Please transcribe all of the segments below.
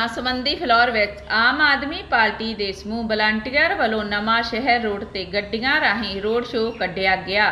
ਚੋਣਾਂ ਸੰਬੰਧੀ ਫਲੋਰ ਵਿੱਚ ਆਮ ਆਦਮੀ ਪਾਰਟੀ ਦੇ ਸਮੂਹ ਵਲੰਟੀਅਰ ਵੱਲੋਂ ਨਵਾਂ ਸ਼ਹਿਰ ਰੋਡ ਤੇ ਗੱਡੀਆਂ ਰਾਹੀਂ ਰੋਡ ਸ਼ੋਅ ਕੱਢਿਆ ਗਿਆ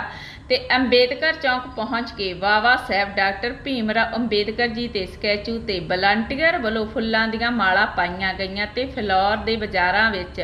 ਤੇ ਅੰਬੇਦਕਰ ਚੌਂਕ ਪਹੁੰਚ ਕੇ ਬਾਬਾ ਸਾਹਿਬ ਡਾਕਟਰ ਭੀਮਰਾਓ ਅੰਬੇਦਕਰ ਜੀ ਦੇ ਸਕੈਚੂ ਤੇ ਵਲੰਟੀਅਰ ਵੱਲੋਂ ਫੁੱਲਾਂ ਦੀਆਂ ਮਾਲਾ ਪਾਈਆਂ ਗਈਆਂ ਤੇ ਫਲੋਰ ਦੇ ਬਾਜ਼ਾਰਾਂ ਵਿੱਚ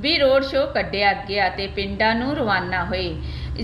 ਵੀ ਰੋਡ ਸ਼ੋਅ ਕੱਢਿਆ ਗਿਆ ਤੇ ਪਿੰਡਾਂ ਨੂੰ ਰਵਾਨਾ ਹੋਏ,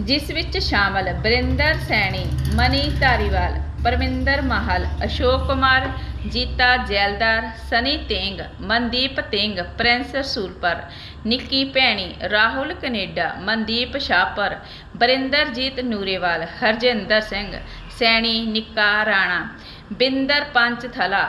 ਜਿਸ ਵਿੱਚ ਸ਼ਾਮਲ ਬਰਿੰਦਰ ਸੈਣੀ, ਮਨੀ ਧਾਰੀਵਾਲ ਪਰਮਿੰਦਰ ਮਾਹਲ, ਅਸ਼ੋਕ ਕੁਮਾਰ, ਜੀਤਾ ਜੈਲਦਾਰ, ਸਨੀ ਤੇਂਗ, ਮਨਦੀਪ ਤੇਂਗ, ਪ੍ਰਿੰਸ ਸੂਰਪਰ, ਨਿੱਕੀ ਭੈਣੀ, ਰਾਹੁਲ ਕਨੇਡਾ, ਮਨਦੀਪ ਸ਼ਾਪਰ ਬਰਿੰਦਰਜੀਤ ਨੂਰੇਵਾਲ, ਹਰਜਿੰਦਰ ਸਿੰਘ, ਸੈਣੀ ਨਿੱਕਾ ਰਾਣਾ, ਬਿੰਦਰ ਪੰਚ ਥਲਾ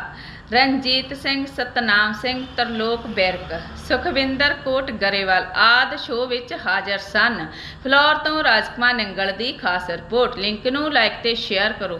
ਰਣਜੀਤ ਸਿੰਘ, ਸਤਨਾਮ ਸਿੰਘ, ਤਰਲੋਕ ਬੈਰਕ, ਸੁਖਵਿੰਦਰ ਕੋਟ ਗਰੇਵਾਲ ਆਦ ਸ਼ੋਅ ਵਿੱਚ ਹਾਜ਼ਰ ਸਨ। ਫਲੋਰ ਤੋਂ ਰਾਜਕੁਮਾਰ ਨੰਗਲ ਦੀ ਖਾਸ ਰਿਪੋਰਟ, ਲਿੰਕ ਨੂੰ ਲਾਈਕ ਤੇ ਸ਼ੇਅਰ ਕਰੋ।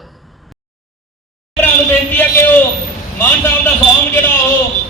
ਬੇਨਤੀ ਹੈ ਕਿ ਉਹ ਮਾਨ ਸਾਹਿਬ ਦਾ ਸੌਂਗ ਜਿਹੜਾ ਉਹ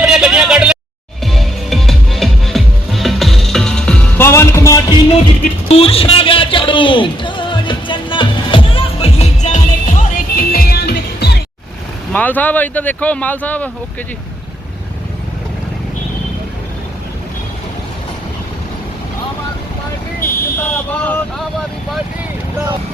ਆਪਣੀਆਂ ਗੱਡੀਆਂ ਕੱਢ ਲੈ। ਪਵਨ ਕੁਮਾਰ ਟੀਨੂ ਜੀ ਪੁੱਛਿਆ ਗਿਆ ਝਾੜੂ। ਮਾਲ ਸਾਹਿਬ ਇੱਧਰ ਦੇਖੋ ਮਾਲ ਸਾਹਿਬ। ਓਕੇ ਜੀ। ਆਮ ਆਦਮੀ ਪਾਰਟੀ ਜਿੰਦਾਬਾਦ। ਆਮ ਆਦਮੀ ਪਾਰਟੀ ਜਿੰਦਾਬਾਦ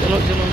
ਚਲੋ ਚਲੋ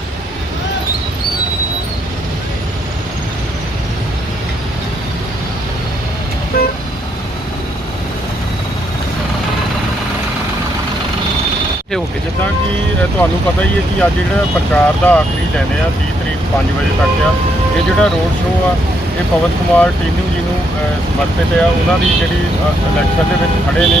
ਤੇ ਓਕੇ ਜੀ ਜਿੱਦਾਂ ਕਿ ਅ, ਤੁਹਾਨੂੰ ਪਤਾ ਹੀ ਹੈ ਕਿ ਅੱਜ ਜਿਹੜਾ ਪ੍ਰਚਾਰ ਦਾ ਆਖਰੀ ਦਿਨ ਆ 30 ਤਰੀਕ 5 ਵਜੇ ਤੱਕ ਆ। ਇਹ ਜਿਹੜਾ ਰੋਡ ਸ਼ੋਅ ਆ ਇਹ ਪਵਨ ਕੁਮਾਰ ਟੀਨੂ ਜੀ ਨੂੰ ਅ, ਸਮਰਪਿਤ ਆ। ਉਹਨਾਂ ਦੀ ਜਿਹੜੀ ਅ, ਇਲੈਕਸ਼ਨ ਦੇ ਵਿੱਚ ਖੜੇ ਨੇ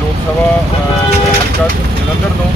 ਲੋਕ ਸਭਾ ਅ, ਹਲਕਾ ਜਲੰਧਰ ਤੋਂ।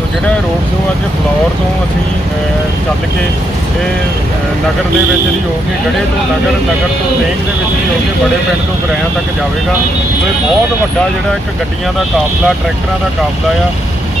ਤੋ ਜਿਹੜਾ ਇਹ ਰੋਡ ਸ਼ੋਅ ਅੱਜ ਫਲੋਰ ਤੋਂ ਅਸੀਂ ਅ, ਚੱਲ ਕੇ ਇਹ ਅ, ਨਗਰ ਦੇ ਵਿੱਚ ਦੀ ਹੋ ਕੇ ਗੜੇ ਤੋਂ ਨਗਰ ਨਗਰ ਤੋਂ ਦੇਂਗ ਦੇ ਵਿੱਚ ਦੀ ਹੋ ਕੇ ਬੜੇ ਪਿੰਡ ਤੋਂ ਗਰਾਇਆਂ ਤੱਕ ਜਾਵੇਗਾ। ਸੋ ਇਹ ਬਹੁਤ ਵੱਡਾ ਜਿਹੜਾ ਇੱਕ ਗੱਡੀਆਂ ਦਾ ਕਾਫਲਾ ਟਰੈਕਟਰਾਂ ਦਾ ਕਾਫਲਾ ਆ।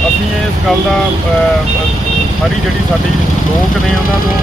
ਅਸੀਂ ਇਸ ਗੱਲ ਦਾ ਅ, ਸਾਰੀ ਜਿਹੜੀ ਸਾਡੀ ਲੋਕ ਨੇ ਉਹਨਾਂ ਨੂੰ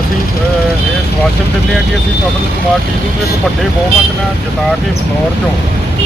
ਅਸੀਂ ਇਹ ਸਵਾਸ਼ਨ ਦਿੰਦੇ ਆ ਕਿ ਅਸੀਂ ਪਵਨ ਕੁਮਾਰ ਜੀ ਨੂੰ ਇੱਕ ਵੱਡੇ ਬਹੁਮਤ ਨਾਲ ਜਿਤਾ ਕੇ ਫਲੋਰ ਚੋਂ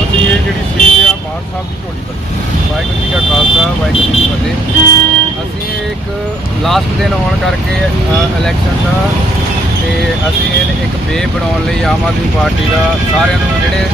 ਅਸੀਂ ਇਹ ਜਿਹੜੀ ਸੀਟ ਆ ਮਾਨ ਸਾਹਿਬ ਦੀ ਝੋਲੀ ਬੱਜੀ ਵਾਹਿਗੁਰੂ ਜੀ ਕਾ ਖਾਲਸਾ ਵਾਹਿਗੁਰੂ ਜੀ ਕੀ ਫਤਿਹ। ਅਸੀਂ ਇੱਕ ਲਾਸਟ ਦਿਨ ਹੋਣ ਕਰਕੇ ਇਲੈਕਸ਼ਨ ਦਾ ਤੇ ਅਸੀਂ ਇਹ ਇੱਕ ਵੇ ਬਣਾਉਣ ਲਈ ਆਮ ਆਦਮੀ ਪਾਰਟੀ ਦਾ ਸਾਰਿਆਂ ਨੂੰ ਜਿਹੜੇ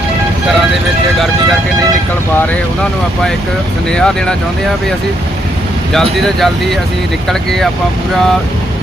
ਘਰਾਂ ਦੇ ਵਿੱਚ ਗਰਮੀ ਕਰਕੇ ਨਹੀਂ ਨਿਕਲ ਪਾ ਰਹੇ ਉਹਨਾਂ ਨੂੰ ਆਪਾਂ ਇੱਕ ਸੁਨੇਹਾ ਦੇਣਾ ਚਾਹੁੰਦੇ ਆ ਵੀ ਅਸੀਂ ਜਲਦੀ ਤੋਂ ਜਲਦੀ ਅਸੀਂ ਨਿਕਲ ਕੇ ਆਪਾਂ ਪੂਰਾ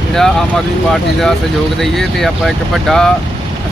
ਜਿਹੜਾ ਆਮ ਆਦਮੀ ਪਾਰਟੀ ਦਾ ਸਹਿਯੋਗ ਦਈਏ ਤੇ ਆਪਾਂ ਇੱਕ ਵੱਡਾ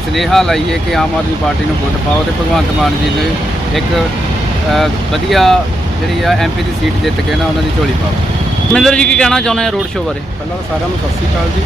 ਸੁਨੇਹਾ ਲਾਈਏ ਕਿ ਆਮ ਆਦਮੀ ਪਾਰਟੀ ਨੂੰ ਵੋਟ ਪਾਓ ਤੇ ਭਗਵੰਤ ਮਾਨ ਜੀ ਨੂੰ ਇੱਕ ਵਧੀਆ ਜਿਹੜੀ ਆ ਐਮਪੀ ਦੀ ਸੀਟ ਜਿੱਤ ਕੇ ਨਾ ਉਹਨਾਂ ਦੀ ਝੋਲੀ ਪਾਓ ਮਿੰਦਰ ਜੀ ਕੀ ਕਹਿਣਾ ਚਾਹੁੰਦੇ ਆ ਰੋਡ ਸ਼ੋਅ ਬਾਰੇ? ਪਹਿਲਾਂ ਤਾਂ ਸਾਰਿਆਂ ਨੂੰ ਸਤਿ ਸ੍ਰੀ ਅਕਾਲ ਜੀ।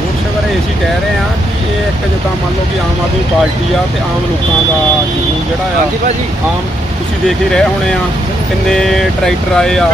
ਸ਼ੋਅ ਬਾਰੇ ਅਸੀਂ ਕਹਿ ਰਹੇ ਹਾਂ ਕਿ ਇਹ ਇੱਕ ਜਿੱਦਾਂ ਮੰਨ ਲਓ ਕਿ ਆਮ ਆਦਮੀ ਪਾਰਟੀ ਆ ਤੇ ਆਮ ਲੋਕਾਂ ਦਾ ਜਨੂਨ ਜਿਹੜਾ ਆ ਹਾਂਜੀ ਭਾਜੀ। ਆਮ ਤੁਸੀਂ ਦੇਖ ਹੀ ਰਹੇ ਹੋਣੇ ਆ ਕਿੰਨੇ ਟਰੈਕਟਰ ਆਏ ਆ।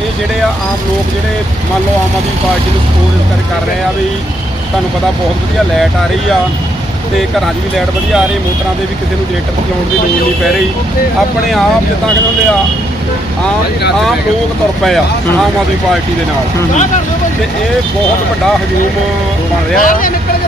ਇਹ ਜਿਹੜੇ ਆ ਆਮ ਲੋਕ ਜਿਹੜੇ ਮੰਨ ਲਓ ਆਮ ਆਦਮੀ ਪਾਰਟੀ ਨੂੰ ਸਪੋਰਟ ਕਰ ਰਹੇ ਆ ਵੀ ਤੁਹਾਨੂੰ ਪਤਾ ਬਹੁਤ ਵਧੀਆ ਲਾਈਟ ਆ ਰਹੀ ਆ। ਤੇ ਘਰਾਂ 'ਚ ਵੀ ਲਾਈਟ ਵਧੀਆ ਆ ਰਹੀ ਮੋਟਰਾਂ ਤੇ ਵੀ ਕਿਸੇ ਨੂੰ ਜਨਰੇਟਰ ਚਲਾਉਣ ਦੀ ਲੋੜ ਨਹੀਂ ਪੈ ਰਹੀ। ਆਪਣੇ ਆਪ ਜਿੱਦਾਂ ਕਹਿੰਦੇ ਹੁੰਦੇ ਆ ਆਮ ਆਮ ਲੋਕ ਤੁਰ ਪਏ ਆ ਆਮ ਆਦਮੀ ਪਾਰਟੀ ਦੇ ਨਾਲ। ਤੇ ਇਹ ਬਹੁਤ ਵੱਡਾ ਹਜੂਮ ਬਣ ਰਿਹਾ।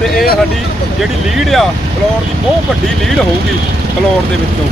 ਤੇ ਇਹ ਸਾਡੀ ਜਿਹੜੀ ਲੀਡ ਆ ਫਲੋਰ ਦੀ ਬਹੁਤ ਵੱਡੀ ਲੀਡ ਹੋਊਗੀ ਫਲੋਰ ਦੇ ਵਿੱਚੋਂ।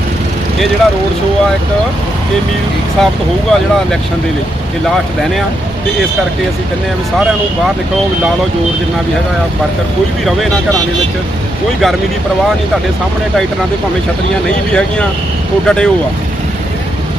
ਇਹ ਜਿਹੜਾ ਰੋਡ ਸ਼ੋਅ ਆ ਇੱਕ ਇਹ ਮੀਲ ਸਾਬਤ ਹੋਊਗਾ ਜਿਹੜਾ ਇਲੈਕਸ਼ਨ ਦੇ ਲਈ। ਇਹ ਲਾਸਟ ਦਿਨ ਆ। ਤੇ ਇਸ ਕਰਕੇ ਅਸੀਂ ਕਹਿੰਦੇ ਆ ਵੀ ਸਾਰਿਆਂ ਨੂੰ ਬਾਹਰ ਨਿਕਲੋ ਵੀ ਲਾ ਲਓ ਜ਼ੋਰ ਜਿੰਨਾ ਵੀ ਹੈਗਾ ਆ ਵਰਕਰ ਕੋਈ ਵੀ ਰਵੇ ਨਾ ਘਰਾਂ ਦੇ ਵਿੱਚ ਕੋਈ ਗਰਮੀ ਦੀ ਪਰਵਾਹ ਨਹੀਂ ਤੁਹਾਡੇ ਸਾਹਮਣੇ ਟਾਈਟਰਾਂ ਦੇ ਭਾਵੇਂ ਛਤਰੀਆਂ ਨਹੀਂ ਵੀ ਹੈਗੀਆਂ ਕੋਟਾ ਟੇਊ ਆ।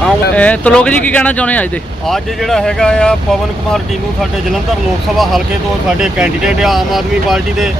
ਆਮ ਇਹ ਤਲੋਕ ਜੀ ਕੀ ਕਹਿਣਾ ਚਾਹੁੰਦੇ ਆ ਅੱਜ ਦੇ? ਅੱਜ ਜਿਹੜਾ ਹੈਗਾ ਆ ਪਵਨ ਕੁਮਾਰ ਟੀਨੂ ਸਾਡੇ ਜਲੰਧਰ ਲੋਕ ਸਭਾ ਹਲਕੇ ਤੋਂ ਸਾਡੇ ਕੈਂਡੀਡੇਟ ਆ ਆਮ ਆਦਮੀ ਪਾਰਟੀ ਦੇ।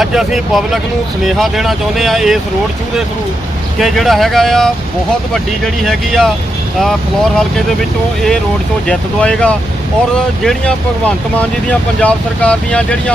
ਅੱਜ ਅਸੀਂ ਪਬਲਿਕ ਨੂੰ ਸੁਨੇਹਾ ਦੇਣਾ ਚਾਹੁੰਦੇ ਆ ਇਸ ਰੋਡ ਸ਼ੂ ਦੇ ਥਰੂ ਕਿ ਜਿਹੜਾ ਹੈਗਾ ਆ ਬਹੁਤ ਵੱਡੀ ਜਿਹੜੀ ਹੈਗੀ ਆ ਅ, ਫਲੋਰ ਹਲਕੇ ਦੇ ਵਿੱਚੋਂ ਇਹ ਰੋਡ ਸ਼ੋ ਜਿੱਤ ਦਵਾਏਗਾ ਔਰ ਜਿਹੜੀਆਂ ਭਗਵੰਤ ਮਾਨ ਜੀ ਦੀਆਂ ਪੰਜਾਬ ਸਰਕਾਰ ਦੀਆਂ ਜਿਹੜੀਆਂ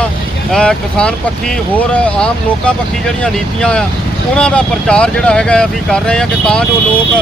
ਕਿਸਾਨ ਪੱਖੀ ਹੋਰ ਆਮ ਲੋਕਾਂ ਪੱਖੀ ਜਿਹੜੀਆਂ ਨੀਤੀਆਂ ਆ ਉਹਨਾਂ ਦਾ ਪ੍ਰਚਾਰ ਜਿਹੜਾ ਹੈਗਾ ਆ ਅਸੀਂ ਕਰ ਰਹੇ ਹਾਂ ਕਿ ਤਾਂ ਜੋ ਲੋਕ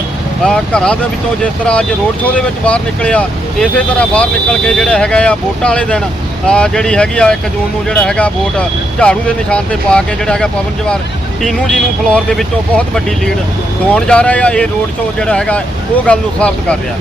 ਘਰਾਂ ਦੇ ਵਿੱਚੋਂ ਜਿਸ ਤਰ੍ਹਾਂ ਅੱਜ ਰੋਡ ਸ਼ੋਅ ਦੇ ਵਿੱਚ ਬਾਹਰ ਨਿਕਲਿਆ ਇਸੇ ਤਰ੍ਹਾਂ ਬਾਹਰ ਨਿਕਲ ਕੇ ਜਿਹੜਾ ਹੈਗਾ ਆ ਵੋਟਾਂ ਵਾਲੇ ਦਿਨ ਜਿਹੜੀ ਹੈਗੀ ਆ 1 ਜੂਨ ਨੂੰ ਜਿਹੜਾ ਹੈਗਾ ਵੋਟ ਝਾੜੂ ਦੇ ਨਿਸ਼ਾਨ ਤੇ ਪਾ ਕੇ ਜਿਹੜਾ ਹੈਗਾ ਪਵਨ ਜਵਾਰ ਟੀਨੂ ਜੀ ਨੂੰ ਫਲੋਰ ਦੇ ਵਿੱਚੋਂ ਬਹੁਤ ਵੱਡੀ ਲੀਡ ਦਵਾਉਣ ਜਾ ਰਿਹਾ ਆ, ਇਹ ਰੋਡ ਸ਼ੋਅ ਜਿਹੜਾ ਹੈਗਾ ਉਹ ਗੱਲ ਨੂੰ ਸਾਬਤ ਕਰ ਰਿਹਾ।